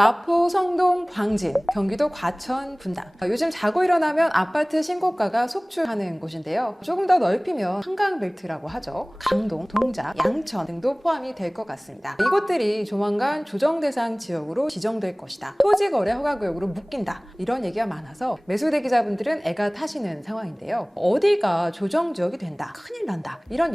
마포, 성동, 광진, 경기도 과천, 분당. 아, 요즘 자고 일어나면 아파트 신고가가 속출하는 곳인데요. 조금 더 넓히면 한강벨트라고 하죠. 강동, 동작, 양천 등도 포함이 될 것 같습니다. 이곳들이 조만간 조정 대상 지역으로 지정될 것이다. 토지 거래 허가 구역으로 묶인다. 이런 얘기가 많아서 매수 대 기자분들은 애가 타시는 상황인데요. 어디가 조정 지역이 된다. 큰일 난다. 이런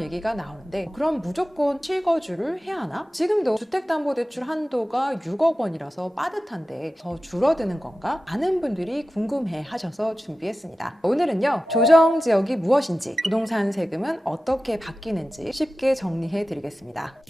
얘기가 나오는데 그럼 무조건 실거주를 해야 하나? 지금도 주택담보대출 한도가 6억 원이라서 빠듯한데 더 줄어드는 건가? 많은 분들이 궁금해 하셔서 준비했습니다. 오늘은요, 조정 지역이 무엇인지, 부동산 세금은 어떻게 바뀌는지 쉽게 정리해 드리겠습니다.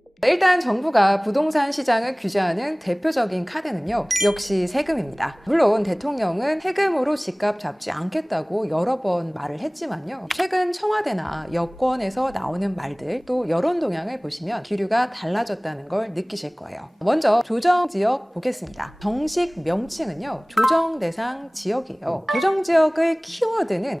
일단 정부가 부동산 시장을 규제하는 대표적인 카드는요, 역시 세금입니다. 물론 대통령은 세금으로 집값 잡지 않겠다고 여러 번 말을 했지만요. 최근 청와대나 여권에서 나오는 말들 또 여론 동향을 보시면 기류가 달라졌다는 걸 느끼실 거예요. 먼저 조정 지역 보겠습니다. 정식 명칭은요, 조정 대상 지역이에요. 조정 지역의 키워드는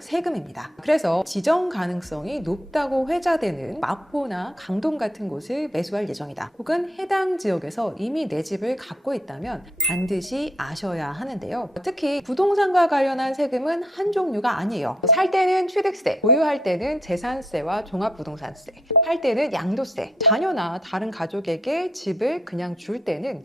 세금입니다. 그래서 지정 가능성이 높다고 회자되는 마포나 강동 같은 곳을 매수할 예정 이다. 혹은 해당 지역에서 이미 내 집을 갖고 있다면 반드시 아셔야 하는데요. 특히 부동산과 관련한 세금은 한 종류가 아니에요. 살 때는 취득세, 보유할 때는 재산세와 종합부동산세, 팔 때는 양도세, 자녀나 다른 가족에게 집을 그냥 줄 때는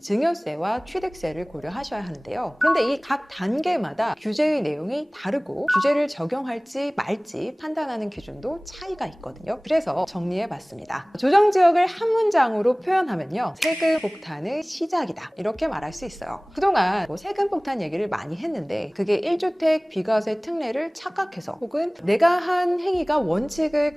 증여세와 취득세를 고려하셔야 하는데요. 그런데 이 각 단계마다 규제의 내용이 다르고 규제를 적용할지 말지 판단하는 기준도 차이가 있거든요. 그래서 정리해 봤습니다. 조정 지역을 한 문장으로 표현하면요. 세금 폭탄의 시작이다. 이렇게 말할 수 있어요. 그동안 뭐 세금 폭탄 얘기를 많이 했는데 그게 1주택 비과세 특례를 착각해서 혹은 내가 한 행위가 원칙을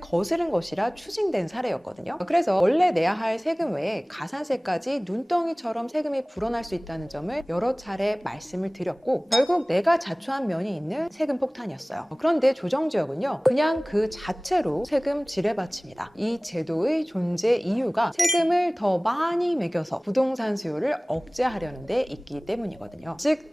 거스른 것이라 추징된 사례였거든요. 그래서 원래 내야 할 세금 외에 가산세까지 눈덩이처럼 세금이 불어날 수 있다는 점을 여러 차례 말씀을 드렸고 결국 내가 자초한 면이 있는 세금 폭탄이었어요. 그런데 조정지역은요. 그냥 그 자체로 세금 지뢰받칩니다. 이 제도의 존재 이유가 세금을 더 많이 매겨서 부동산 수요를 억제하려는 데 있기 때문이거든요. 즉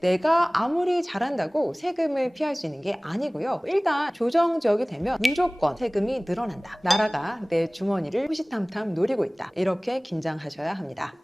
내가 아무리 잘한다고 세금을 피할 수 있는 게 아니고요. 일단 조정 지역이 되면 무조건 세금이 늘어난다. 나라가 내 주머니를 호시탐탐 노리고 있다. 이렇게 긴장하셔야 합니다.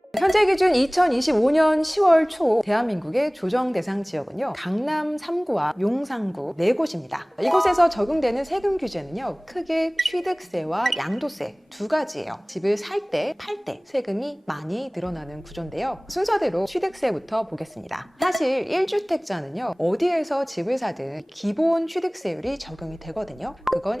현재 기준 2025년 10월 초 대한민국의 조정 대상 지역은요 강남 3구와 용산구 4곳입니다. 이곳에서 적용되는 세금 규제는요 크게 취득세와 양도세 두 가지예요. 집을 살 때, 팔 때 세금이 많이 늘어나는 구조인데요. 순서대로 취득세부터 보겠습니다. 사실 1주택자는요 어디에서 집을 사든 기본 취득세율이 적용이 되거든요. 그건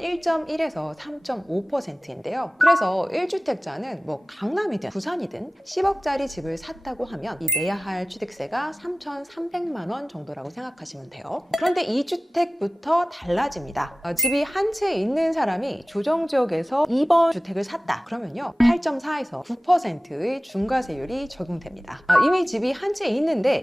1.1에서 3.5%인데요. 그래서 1주택자는 뭐 강남이든 부산이든 10억짜리 집을 샀다고 하면 이 내야 할 취득세가 3,300만 원 정도라고 생각하시면 돼요. 그런데 2주택부터 달라집니다. 어, 집이 한 채 있는 사람이 조정 지역에서 2번 주택을 샀다. 그러면요. 8.4에서 9%의 중과세율이 적용됩니다. 어, 이미 집이 한 채 있는데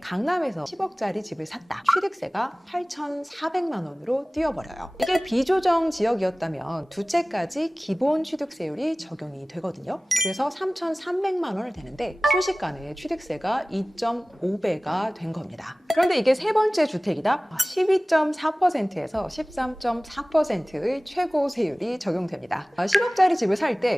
강남에서 10억짜리 집을 샀다. 취득세가 8,400만 원으로 뛰어버려요. 이게 비조정 지역이었다면 두 채까지 기본 취득세율이 적용이 되거든요. 그래서 3,300만 원을 되는데 순식간에 취득세가 2.5배가 된 겁니다. 그런데 이게 세 번째 주택이다? 12.4%에서 13.4%의 최고 세율이 적용됩니다. 10억짜리 집을 살 때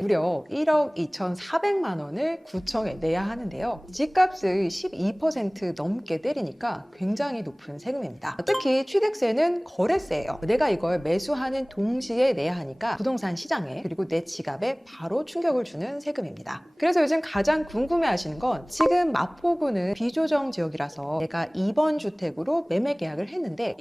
무려 1억 2,400만 원을 구청에 내야 하는데요. 집값의 12% 넘게 때리니까 굉장히 높은 세금입니다. 특히 취득세는 거래세예요. 내가 이걸 매수하는 동시에 내야 하니까 부동산 시장에 그리고 내 지갑에 바로 충격을 주는 세금입니다. 그래서 요즘 가장 궁금해 하시는 건 지금 마포구는 비조정 지역이라서 내가 2번 주택으로 매매 계약을 했는데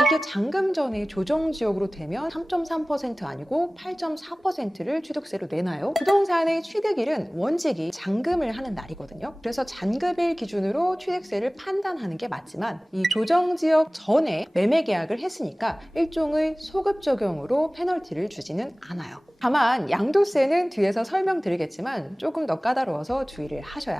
이게 잔금 전에 조정 지역으로 되면 3.3% 아니고 8.4%를 취득세로 내나요? 부동산의 취득일은 원칙이 잔금을 하는 날이거든요. 그래서 잔금일 기준으로 취득세를 판단하는 게 맞지만 이 조정 지역 전에 매매 계약을 했으니까 일종의 소급 적용으로 페널티를 주지는 않아요. 다만 양도세는 뒤에서 설명드리겠지만 조금 더 까다로워서 주의를 하셔야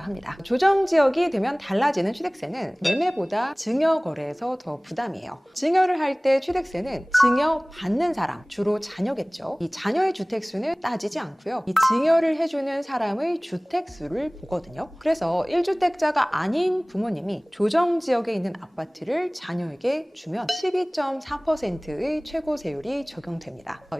합니다. 조정 지역이 되면 달라지는 취득세는 매매보다 증여 거래에서 더 부담이에요. 증여를 할 때 취득세는 증여 받는 사람, 주로 자녀겠죠. 이 자녀의 주택 수는 따지지 않고요. 이 증여를 해주는 사람의 주택 수를 보거든요. 그래서 1주택자가 아닌 부모님이 조정 지역에 있는 아파트를 자녀에게 주면 12.4%의 최고 세율이 적용됩니다. 어,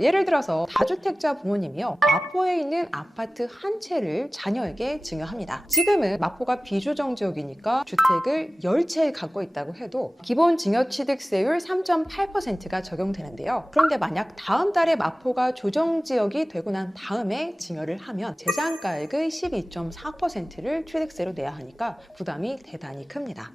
예를 들어서 다주택자 부모님이요. 마포에 있는 아파트 한 채를 자녀에게 증여합니다. 지금은 마포가 비조정 지역이니까 주택을 10채 갖고 있다고 해도 기본 증여 취득세율 3.8%가 적용되는데요. 그런데 만약 다음 달에 마포가 조정 지역이 되고 난 다음에 증여를 하면 재산가액의 12.4%를 취득세로 내야 하니까 부담이 대단히 큽니다.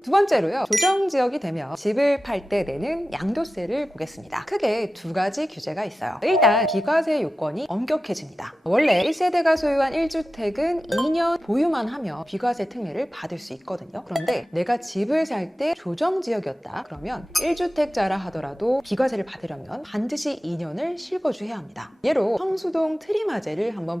두 번째로요. 조정 지역이 되면 집을 팔 때 내는 양도세를 보겠습니다. 크게 두 가지 규제가 있어요. 일단 비과세 요건이 엄격해집니다. 원래 1세대가 소유한 1주택은 2년 보유만 하면 비과세 특례를 받을 수 있거든요. 그런데 내가 집을 살 때 조정 지역이었다. 그러면 1주택자라 하더라도 비과세를 받으려면 반드시 2년을 실거주해야 합니다. 예로 성수동 트리마제를 한번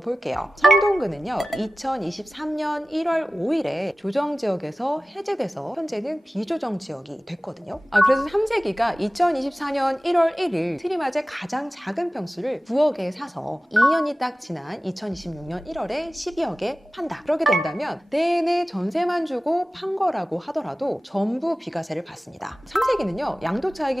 볼게요. 성동구는요. 2023년 1월 5일에 조정 지역에서 해제돼서 현재 는 비조정 지역이 됐거든요. 아, 그래서 3세기가 2024년 1월 1일 트리마제 가장 작은 평수를 9억에 사서 2년이 딱 지난 2026년 1월에 12억에 판다. 그렇게 된다면 내내 전세만 주고 판 거라고 하더라도 전부 비과세를 받습니다. 3세기는요. 양도 차익이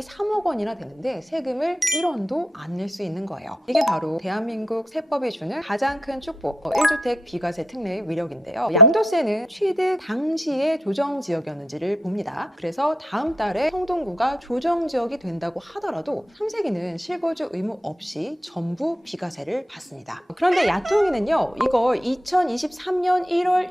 3억 원이나 되는데 세금을 1원도 안 낼 수 있는 거예요. 이게 바로 대한민국 세법이 주는 가장 큰 축복, 어, 1주택 비과세 특례의 위력인데요. 양도세는 취득 당시의 조정 지역이었는지 를 봅니다. 그래서 다음 달에 성동구가 조정 지역이 된다고 하더라도 3세기는 실거주 의무 없이 전부 비과세를 받습니다. 그런데 야통이는요, 이걸 2023년 1월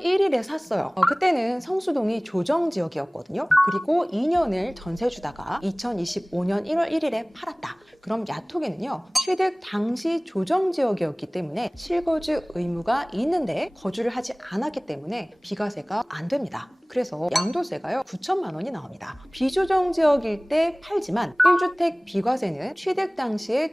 1일에 샀어요. 어, 그때는 성수동이 조정 지역이었거든요. 그리고 2년을 전세 주다가 2025년 1월 1일에 팔았다. 그럼 야톡에는요 취득 당시 조정 지역이었기 때문에 실거주 의무가 있는데 거주를 하지 않았기 때문에 비과세가 안 됩니다. 그래서 양도세가요 9천만 원이 나옵니다. 비조정 지역일 때 팔지만 1주택 비과세는 취득 당시에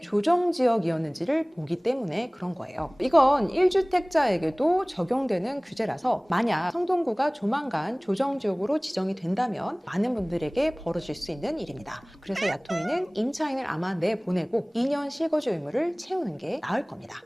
조정 지역이었는지를 보기 때문에 그런 거예요. 이건 1주택자에게도 적용되는 규제라서 만약 성동구가 조만간 조정 지역으로 지정이 된다면 많은 분들에게 벌어질 수 있는 일입니다. 그래서 야토이는 임차인을 아마 내보내고 2년 실거주 의무를 채우는 게 나을 겁니다.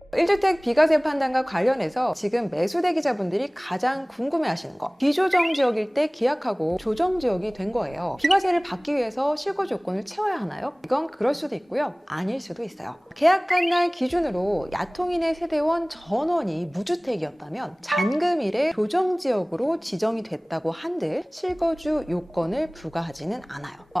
1주택 비과세 판단과 관련해서 지금 매수대 기자분들이 가장 궁금해 하시는 거. 비조정 지역일 때 계약하고 조정 지역이 된 거예요. 비과세를 받기 위해서 실거 조건을 채워야 하나요? 이건 그럴 수도 있고요. 아닐 수도 있어요. 계약한 날 기준으로 야통인의 세대원 전원이 무주택이었다면 잔금일에 조정 지역으로 지정이 됐다고 한들 실거주 요건을 부과하지는 않아요. 어,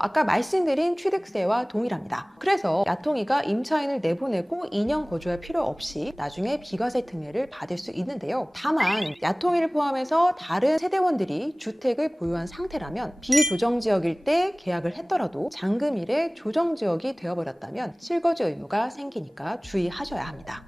아까 말씀드린 취득세와 동일합니다. 그래서 야통이가 임차인을 내보내고 2년 거주할 필요 없이 나중에 비과세 특례를 받을 수 있는데요. 다만 야통일을 포함해서 다른 세대원들이 주택을 보유한 상태라면 비조정 지역일 때 계약을 했더라도 잔금일에 조정 지역이 되어버렸다면 실거주 의무가 생기니까 주의하셔야 합니다.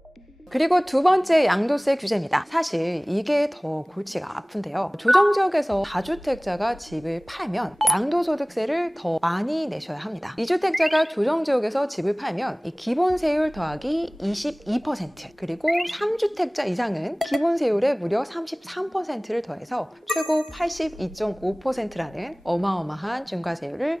그리고 두 번째 양도세 규제입니다. 사실 이게 더 골치가 아픈데요. 조정지역에서 다주택자가 집을 팔면 양도소득세를 더 많이 내셔야 합니다. 이주택자가 조정지역에서 집을 팔면 이 기본세율 더하기 22% 그리고 3주택자 이상은 기본세율에 무려 33%를 더해서 최고 82.5%라는 어마어마한 중과세율을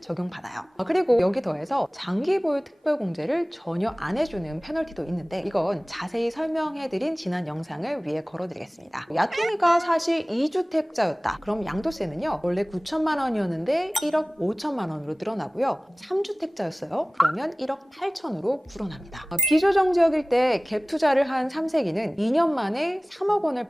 적용받아요. 아, 그리고 여기 더해서 장기보유 특별공제를 전혀 안 해주는 페널티도 있는데 이건 자세히 설명해드린 지난 영상을 위에 걸어드리겠습니다. 야통이가 사실 2주택자였다. 그럼 양도세는요. 원래 9천만 원이었는데 1억 5천만 원으로 늘어나고요. 3주택자였어요. 그러면 1억 8천으로 불어납니다. 어, 비조정 지역일 때 갭 투자를 한 3세기는 2년 만에 3억 원을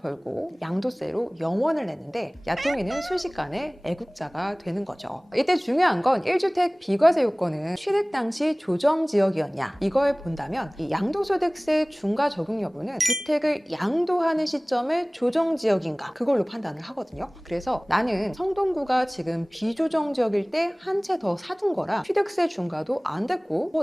벌고 양도세로 0원을 냈는데 야통이는 순식간에 애국자가 되는 거죠. 이때 중요한 건 1주택 비과세 요건은 취득 당시 조정 지역이었냐 이걸 본다면 이 양도소득세 중과 적용 여부는 주택을 양도하는 시점의 조정 지역인가 그걸로 판단을 하거든요. 그래서 나는 성동구가 지금 비조정 지역일 때 한 채 더 사둔 거라 취득세 중과도 안 됐고 뭐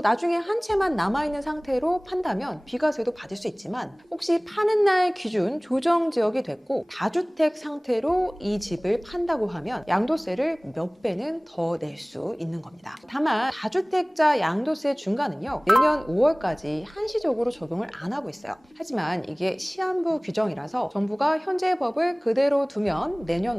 나중에 한 채만 남아있는 상태로 판다면 비과세도 받을 수 있지만 혹시 파는 날 기준 조정 지역이 됐고 다주택 상태로 이 집을 판다고 하면 양도세를 몇 배는 더 낼 수 있는 겁니다. 다만 다주택자 양도세 중과는요 내년 5월까지 한시적으로 적용을 안 하고 있어요. 하지만 이게 시한부 규정이라서 정부가 현재 법을 그대로 두면 내년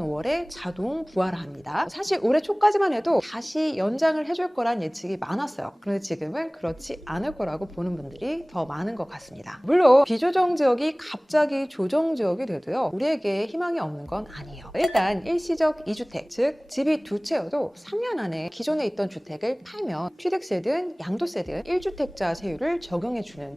5월에 자동 부활합니다. 사실 올해 초까지만 해도 다시 연장을 해줄 거란 예측이 많았어요. 그런데 지금은 그렇지 않을 거라고 보는 분들이 더 많은 것 같습니다. 물론 비조정 지역이 갑자기 조정 지역이 돼도요. 우리에게 희망이 없는 건 아니에요. 일단 일시적 2주택, 즉 집이 두 채여도 3년 안에 기존에 있던 주택을 팔면 취득세든 양도세든 1주택자 세율을 적용해주는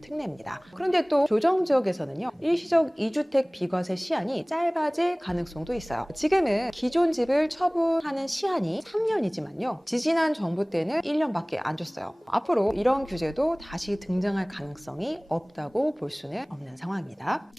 특례입니다. 그런데 또 조정 지역에서는요. 일시적 2주택 비과세 시한이 짧아질 가능성도 있어요. 지금은 기존 집을 처분하는 시한이 3년이지만요. 지지난 정부 때는 1년밖에 안 줬어요. 앞으로 이런 규제도 다시 등장할 가능성이 없다고 볼 수는 없는 상황입니다.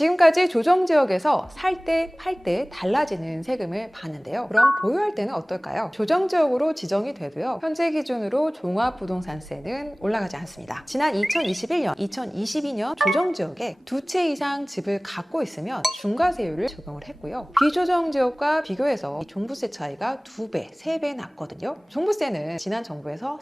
지금까지 조정 지역에서 살 때, 팔 때 달라지는 세금을 봤는데요. 그럼 보유할 때는 어떨까요? 조정 지역으로 지정이 돼도요. 현재 기준으로 종합부동산세는 올라가지 않습니다. 지난 2021년, 2022년 조정 지역에 두 채 이상 집을 갖고 있으면 중과세율을 적용을 했고요. 비조정 지역과 비교해서 이 종부세 차이가 두 배, 세 배 났거든요. 종부세는 지난 정부에서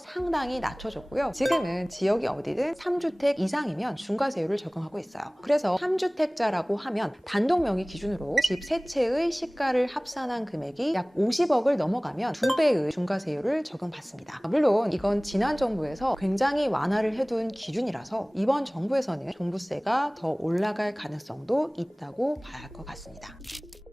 상당히 낮춰줬고요. 지금은 지역이 어디든 3주택 이상이면 중과세율을 적용하고 있어요. 그래서 3주택 자라고 하면 단독 명의 기준으로 집 세 채의 시가를 합산한 금액이 약 50억을 넘어가면 두 배의 중과세율을 적용받습니다. 물론 이건 지난 정부에서 굉장히 완화를 해둔 기준이라서 이번 정부에서는 종부세가 더 올라갈 가능성도 있다고 봐야 할 것 같습니다.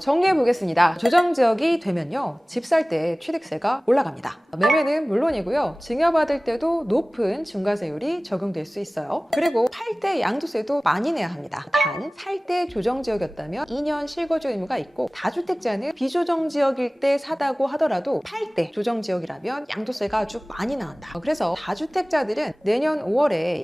정리해 보겠습니다. 조정 지역이 되면요. 집 살 때 취득세가 올라갑니다. 매매는 물론이고요. 증여받을 때도 높은 중과세율이 적용될 수 있어요. 그리고 팔 때 양도세도 많이 내야 합니다. 단, 살 때 조정 지역이었다면 2년 실거주 의무가 있고 다주택자는 비조정 지역일 때 사다고 하더라도 팔 때 조정 지역이라면 양도세가 아주 많이 나온다. 그래서 다주택자들은 내년 5월에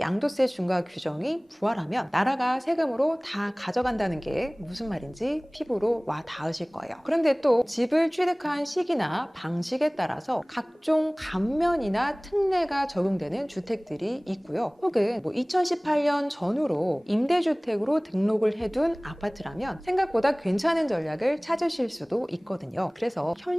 양도세 중과 규정이 부활하면 나라가 세금으로 다 가져간다는 게 무슨 말인지 피부로 와 닿으실 거예요. 그런데 또 집을 취득한 시기나 방식에 따라서 각종 감면이나 특례가 적용되는 주택들이 있고요. 혹은 뭐 2018년 전후로 임대주택으로 등록을 해둔 아파트라면 생각보다 괜찮은 전략을 찾으실 수도 있거든요. 그래서 현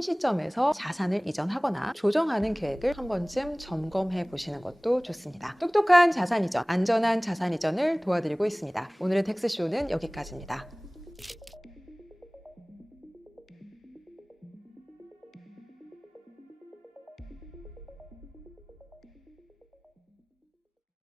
시점에서 자산을 이전하거나 조정하는 계획을 한 번쯤 점검해 보시는 것도 좋습니다. 똑똑한 자산 이전, 안전한 자산 이전을 도와드리고 있습니다. 오늘의 텍스쇼는 여기까지입니다.